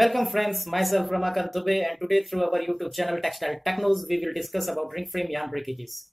Welcome friends, myself Ramakant Dubey and today through our YouTube channel Textile Technoz we will discuss about ring frame yarn breakages.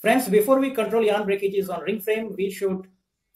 Friends, before we control yarn breakages on ring frame, we should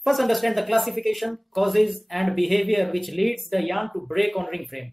first understand the classification, causes and behavior which leads the yarn to break on ring frame.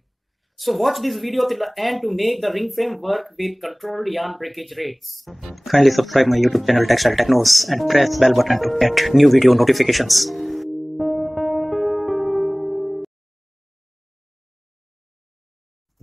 So watch this video till the end to make the ring frame work with controlled yarn breakage rates. Kindly subscribe my YouTube channel Textile Technoz and press bell button to get new video notifications.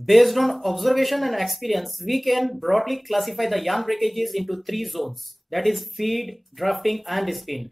Based on observation and experience, we can broadly classify the yarn breakages into three zones, that is feed, drafting, and spin.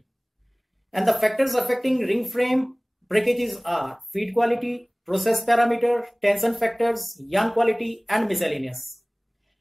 And the factors affecting ring frame breakages are feed quality, process parameter, tension factors, yarn quality, and miscellaneous.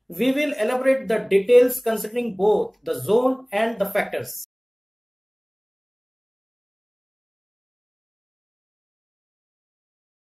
We will elaborate the details considering both the zone and the factors.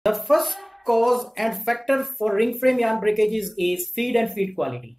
The first cause and factor for ring frame yarn breakages is feed and feed quality.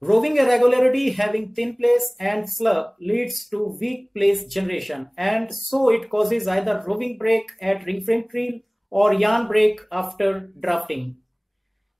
Roving irregularity having thin place and slub leads to weak place generation and so it causes either roving break at ring frame creel or yarn break after drafting.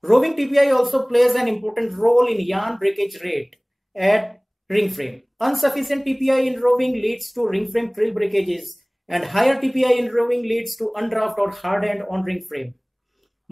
Roving TPI also plays an important role in yarn breakage rate at ring frame. Insufficient TPI in roving leads to ring frame creel breakages and higher TPI in roving leads to undraft or hard end on ring frame.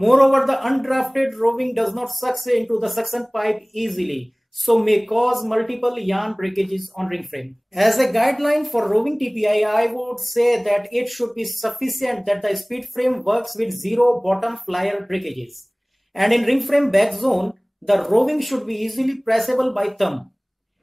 Moreover, the undrafted roving does not suck into the suction pipe easily, so may cause multiple yarn breakages on ring frame. As a guideline for roving TPI, I would say that it should be sufficient that the speed frame works with zero bottom flyer breakages. And in ring frame back zone, the roving should be easily pressable by thumb.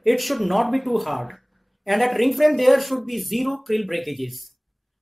It should not be too hard. And at ring frame, there should be zero creel breakages.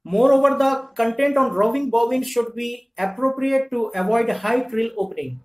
Moreover, the content on roving bobbin should be appropriate to avoid high creel opening.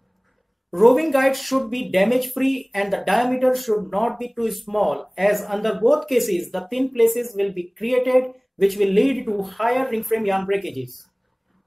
Roving guides should be damage free and the diameter should not be too small as under both cases the thin places will be created which will lead to higher ring frame yarn breakages.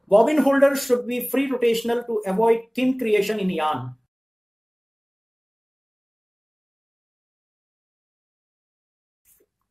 Bobbin holders should be free rotational to avoid thin creation in yarn.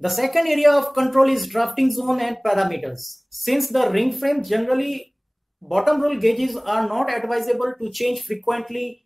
The second area of control is drafting zone and parameters. Since the ring frame generally bottom roll gauges are not advisable to change frequently,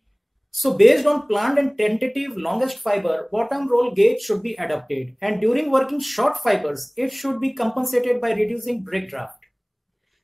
so based on planned and tentative longest fiber, bottom roll gauge should be adapted. And during working short fibers, it should be compensated by reducing break draft.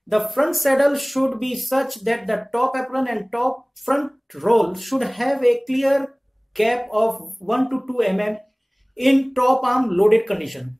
The front saddle should be such that the top apron and top front roll should have a clear gap of 1 to 2 mm in top arm loaded condition.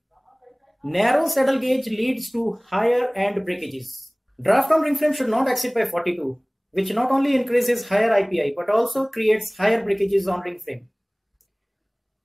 Narrow saddle gauge leads to higher end breakages. Draft on ring frame should not exceed by 42, which not only increases higher IPI but also creates higher breakages on ring frame.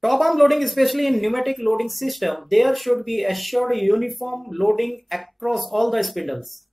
Top arm loading, especially in pneumatic loading system, there should be assured uniform loading across all the spindles.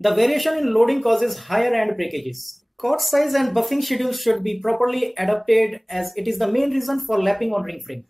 The variation in loading causes higher end breakages. Cot size and buffing schedules should be properly adapted as it is the main reason for lapping on ring frame.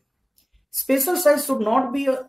Spacer size should not be uh,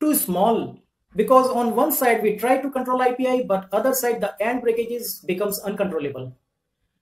too small because on one side we try to control IPI but other side the end breakages becomes uncontrollable.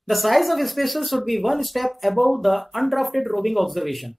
The size of a spacer should be one step above the undrafted roving observation.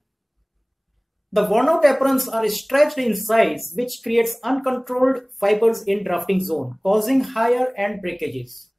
The worn out aprons are stretched in size which creates uncontrolled fibers in drafting zone causing higher end breakages.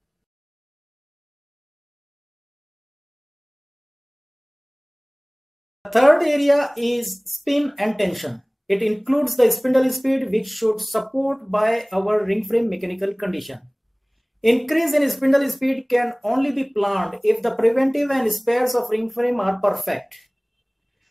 Third area is spin and tension. It includes the spindle speed which should support by our ring frame mechanical condition. Increase in spindle speed can only be planned if the preventive and spares of ring frame are perfect.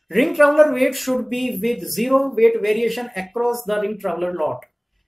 Ring traveler weight should be with zero weight variation across the ring traveler lot.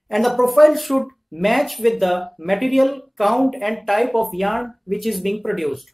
And the profile should match with the material, count and type of yarn which is being produced.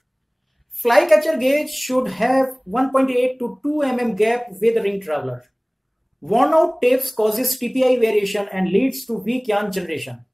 Flycatcher gauge should have 1.8 to 2 mm gap with the ring traveler. Worn out tapes causes TPI variation and leads to weak yarn generation.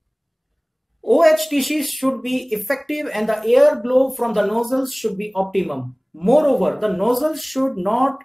OHTC should be effective and the air blow from the nozzles should be optimum. Moreover, the nozzle should not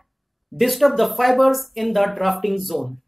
disturb the fibers in the drafting zone.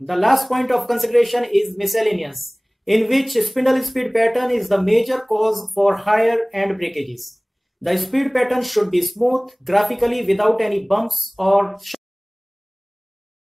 The last point of consideration is miscellaneous, in which spindle speed pattern is the major cause for higher end breakages. The speed pattern should be smooth, graphically without any bumps or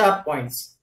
sharp points.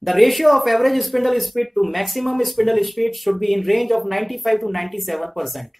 The ratio of average spindle speed to maximum spindle speed should be in range of 95 to 97%.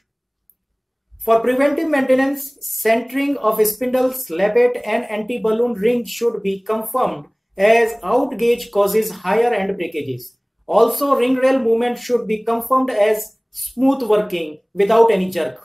For preventive maintenance, centering of spindles, lappet and anti-balloon ring should be confirmed as out gauge causes higher end breakages. Also, ring rail movement should be confirmed as smooth working without any jerk.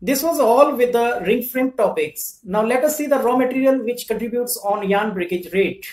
This was all with the ring frame topics. Now let us see the raw material which contributes on yarn breakage rate.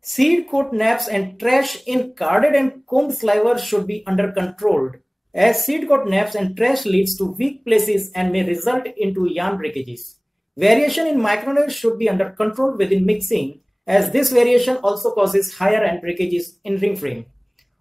Seed coat neps and trash in carded and combed sliver should be under controlled as seed coat neps and trash leads to weak places and may result into yarn breakages. Variation in micronaire should be under control within mixing as this variation also causes higher end breakages in ring frame.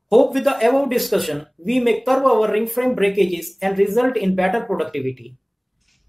Hope with the above discussion, we may curb our ring frame breakages and result in better productivity.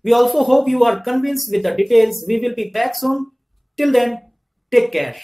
We also hope you are convinced with the details. We will be back soon. Till then, take care.